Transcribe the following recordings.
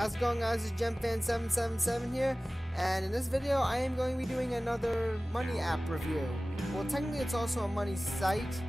How's it going guys, it's JemFan777 here, and in this video I am going to be doing another money app review. Well technically it's also a money site,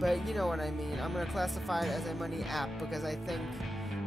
but you know what I mean. I'm going to classify it as a money app because I think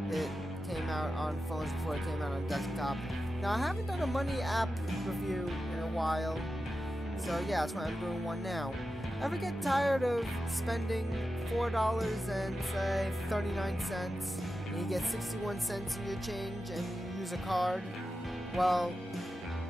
it came out on phones before it came out on desktop. Now I haven't done a money app review in a while, so yeah, that's why I'm doing one now. Ever get tired of spending $4 and say 39 cents and you get 61 cents in your change and you use a card? Well,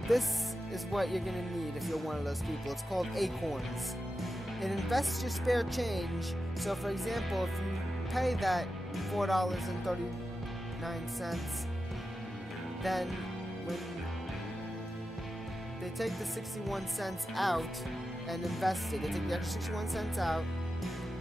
this is what you're going to need if you're one of those people. It's called Acorns. It invests your spare change. So for example, if you pay that $4.39, then when they take the 61 cents out and invest it. They take the extra 61 cents out,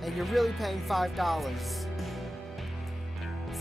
and you're really paying $5.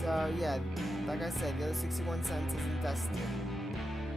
So, yeah, like I said, the other 61 cents is invested.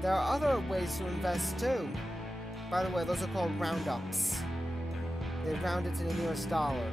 There are other ways to invest too. By the way, those are called roundups. They round it to the nearest dollar.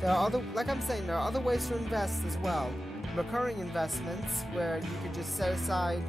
There are other, like I'm saying, there are other ways to invest as well. Recurring investments, where you could just set aside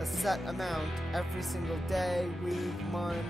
a set amount every single day, week, month,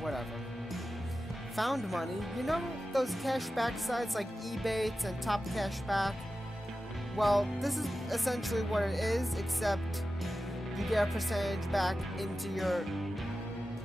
whatever. Found money, you know those cashback sites like Ebates and Top Cashback? Well, this is essentially what it is, except you get a percentage back into your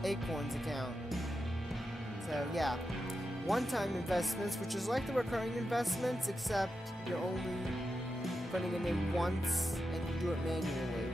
Acorns account. So yeah, one-time investments, which is like the recurring investments, except you're only putting it in once and you do it manually.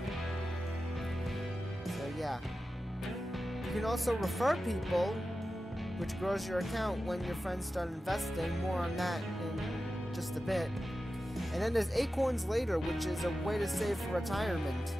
Yeah. You can also refer people, which grows your account when your friends start investing. More on that in just a bit. And then there's Acorns Later, which is a way to save for retirement.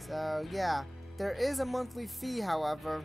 So yeah, there is a monthly fee, however.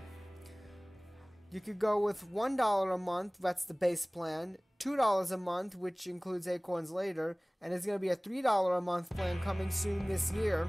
You could go with $1 a month, that's the base plan, $2 a month, which includes Acorns Later, and it's going to be a $3 a month plan coming soon this year.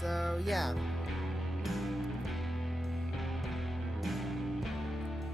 So, yeah.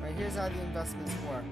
Right, here's how the investments work.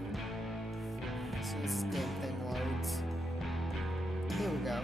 As this damn thing loads. Here we go.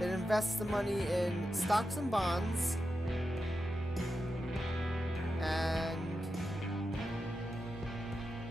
It invests the money in stocks and bonds,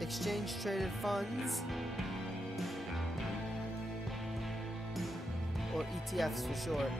exchange traded funds or ETFs for short.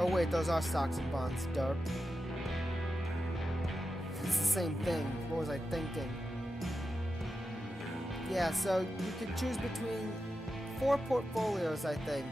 Oh wait, those are stocks and bonds, derp. It's the same thing. What was I thinking? Yeah, so you can choose between four portfolios, I think.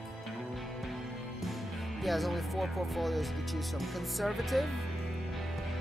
Yeah, there's only four portfolios you can choose from. Conservative,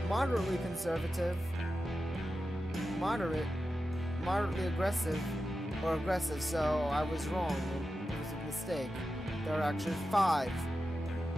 moderately conservative, moderate, moderately aggressive, or aggressive, so I was wrong. It was a mistake. There are actually five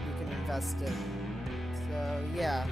you can invest in. So, yeah.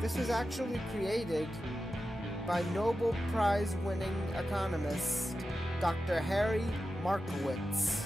This was actually created by Nobel Prize winning economist Dr. Harry Markowitz.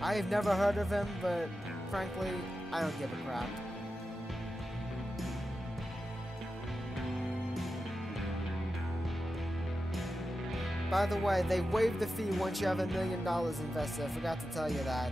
I have never heard of him, but frankly, I don't give a crap. By the way, they waive the fee once you have a million dollars invested. I forgot to tell you that.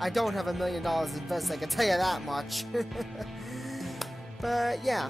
I don't have a million dollars invested, I can tell you that much. but yeah.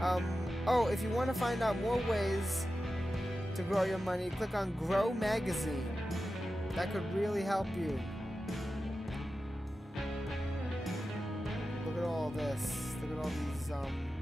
Um, oh, if you want to find out more ways to grow your money, click on Grow Magazine. That could really help you. Look at all this. Look at all these, um...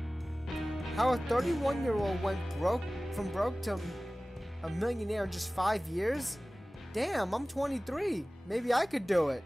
How a 31-year-old went broke, from broke to a millionaire in just five years? Damn, I'm 23. Maybe I could do it.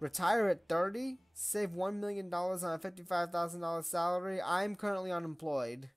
Retire at 30? Save $1 million on a $55,000 salary? I'm currently unemployed,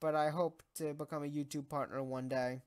but I hope to become a YouTube partner one day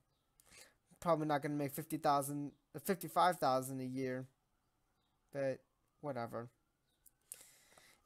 probably not going to make 50,000 55,000 a year. But whatever.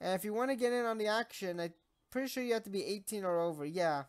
And if you want to get in on the action, I'm pretty sure you have to be 18 or over. Yeah.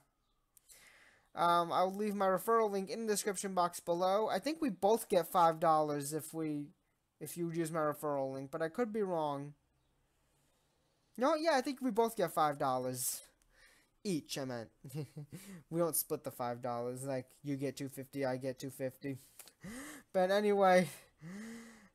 Um, I'll leave my referral link in the description box below. I think we both get $5 if we if you use my referral link, but I could be wrong. No, yeah, I think we both get five dollars each. I meant we don't split the five dollars. Like you get two fifty, I get two fifty. But anyway,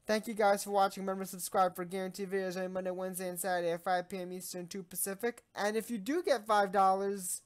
thank you guys for watching. Remember to subscribe for guaranteed videos every Monday, Wednesday, and Saturday at 5 p.m. Eastern, 2 Pacific. And if you do get five dollars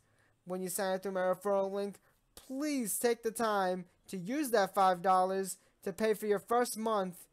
when you sign up through my referral link, please take the time to use that five dollars to pay for your first month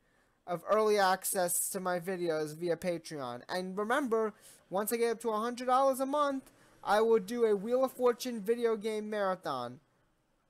of early access to my videos via Patreon. And remember, once I get up to $100 a month, I will do a Wheel of Fortune video game marathon.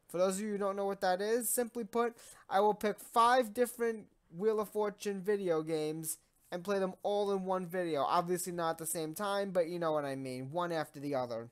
For those of you who don't know what that is, simply put, I will pick five different Wheel of Fortune video games and play them all in one video. Obviously not at the same time, but you know what I mean. One after the other.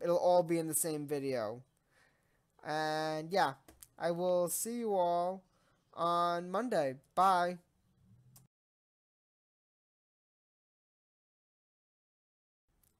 It'll all be in the same video. And yeah, I will see you all on Monday. Bye.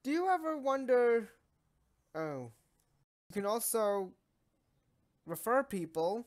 Do you ever wonder? Oh, you can also refer people,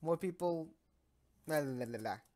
more people. 来来来来来。